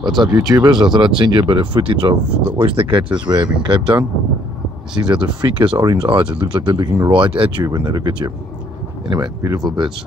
What's up YouTubers? I thought I'd send you a bit of footage of the oyster catchers we have in Cape Town. You see they have the freakiest orange eyes, it looks like they're looking right at you when they look at you. Anyway, beautiful birds.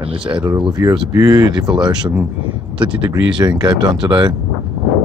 And let's add a little view of the beautiful ocean. 30 degrees here in Cape Town today.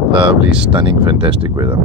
Lovely, stunning, fantastic weather.